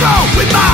go with my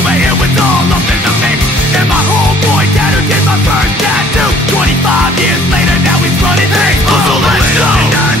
over here with all up in the mix And my homeboy boy who did my first tattoo. 25 years later, now he's running hey, things Hustle, let's go!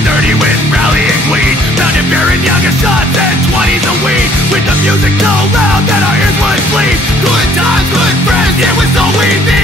930 with rallying weed Found him bearing younger shots and 20s a week With the music so loud that our ears would bleed. Good times, good friends, it was so easy.